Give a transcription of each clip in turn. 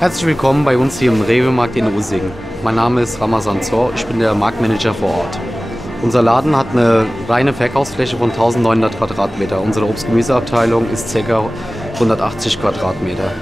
Herzlich willkommen bei uns hier im Rewe-Markt in Usingen. Mein Name ist Ramazan Zor, ich bin der Marktmanager vor Ort. Unser Laden hat eine reine Verkaufsfläche von 1900 Quadratmeter. Unsere Obst-Gemüseabteilung ist ca. 180 Quadratmeter.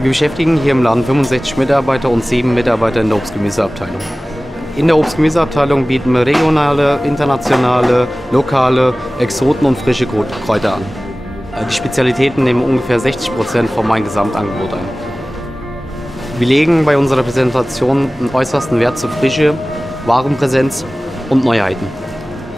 Wir beschäftigen hier im Laden 65 Mitarbeiter und 7 Mitarbeiter in der Obst-Gemüseabteilung. In der Obst-Gemüseabteilung bieten wir regionale, internationale, lokale, Exoten und frische Kräuter an. Die Spezialitäten nehmen ungefähr 60 Prozent von meinem Gesamtangebot ein. Wir legen bei unserer Präsentation einen äußersten Wert zur Frische, Warenpräsenz und Neuheiten.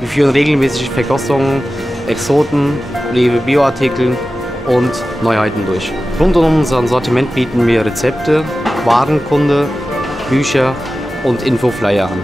Wir führen regelmäßig Verkostungen, Exoten, Rewe Bioartikel und Neuheiten durch. Rund um unser Sortiment bieten wir Rezepte, Warenkunde, Bücher und Infoflyer an.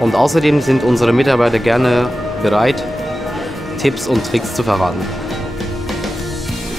Und außerdem sind unsere Mitarbeiter gerne bereit, Tipps und Tricks zu verraten.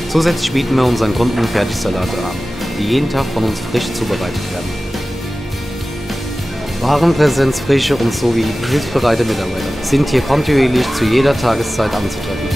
Zusätzlich bieten wir unseren Kunden Fertigsalate an, die jeden Tag von uns frisch zubereitet werden. Warenpräsenz, frische und sowie hilfsbereite Mitarbeiter sind hier kontinuierlich zu jeder Tageszeit anzutreffen.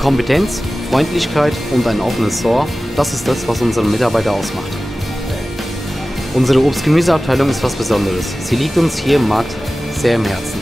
Kompetenz, Freundlichkeit und ein offenes Ohr, das ist das, was unsere Mitarbeiter ausmacht. Unsere Obst-Gemüseabteilung ist was Besonderes. Sie liegt uns hier im Markt sehr im Herzen.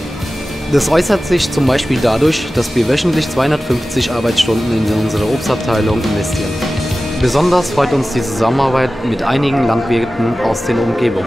Das äußert sich zum Beispiel dadurch, dass wir wöchentlich 250 Arbeitsstunden in unsere Obstabteilung investieren. Besonders freut uns die Zusammenarbeit mit einigen Landwirten aus den Umgebungen.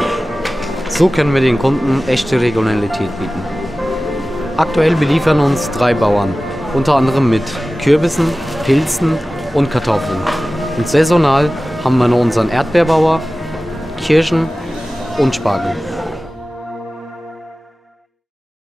So können wir den Kunden echte Regionalität bieten. Aktuell beliefern uns drei Bauern, unter anderem mit Kürbissen, Pilzen und Kartoffeln. Und saisonal haben wir noch unseren Erdbeerbauer, Kirschen und Spargel.